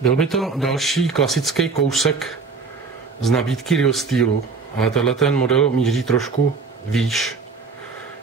Byl by to další klasický kousek z nabídky Real Steelu, ale tenhle ten model míří trošku výš.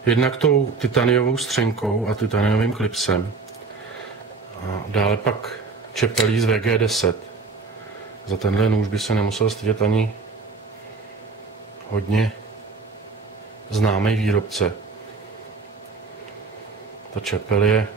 Jednak tou titaniovou střenkou a titaniovým klipsem. A dále pak čepelí z VG10. Za tenhle nůž by se nemusel stydět ani hodně známý výrobce. Ta čepel je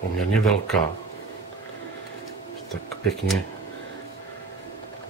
poměrně velká. Tak pěkně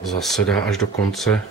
zasedá až do konce e,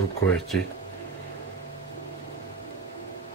rukojeti.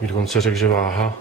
Bych dokonce řekl, že váha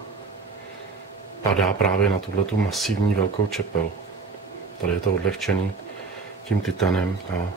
padá právě na tuhle tu masivní velkou čepel. Tady je to odlehčený tím titanem a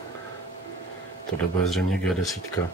tohle bude zřejmě G10.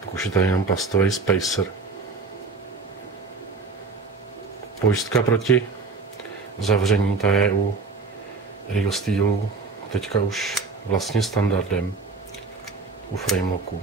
Pak už je tady jenom plastový spacer. Pojistka proti zavření, ta je u Real Steelu teďka už vlastně standardem u framelocku.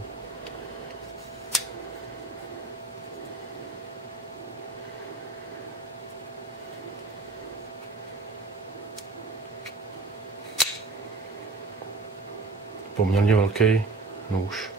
Poměrně velký nůž.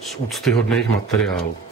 Z úctyhodných materiálů.